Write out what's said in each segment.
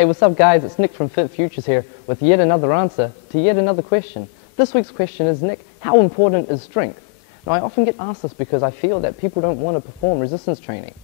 Hey, what's up guys? It's Nick from Fit Futures here with yet another answer to yet another question. This week's question is, Nick, how important is strength? Now I often get asked this because I feel that people don't want to perform resistance training,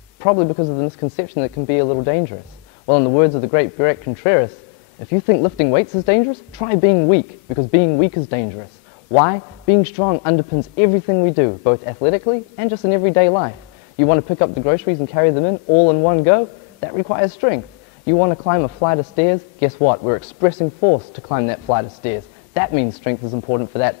probably because of the misconception that it can be a little dangerous. Well, in the words of the great Bret Contreras, if you think lifting weights is dangerous, try being weak, because being weak is dangerous. Why? Being strong underpins everything we do, both athletically and just in everyday life. You want to pick up the groceries and carry them in all in one go? That requires strength. You want to climb a flight of stairs? Guess what? We're expressing force to climb that flight of stairs. That means strength is important for that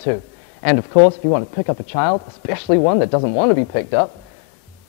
too. And of course, if you want to pick up a child, especially one that doesn't want to be picked up,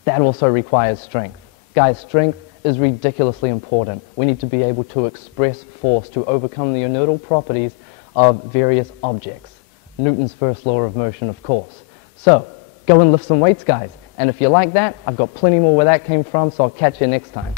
that also requires strength. Guys, strength is ridiculously important. We need to be able to express force to overcome the inertial properties of various objects. Newton's first law of motion, of course. So, go and lift some weights, guys. And if you like that, I've got plenty more where that came from, so I'll catch you next time.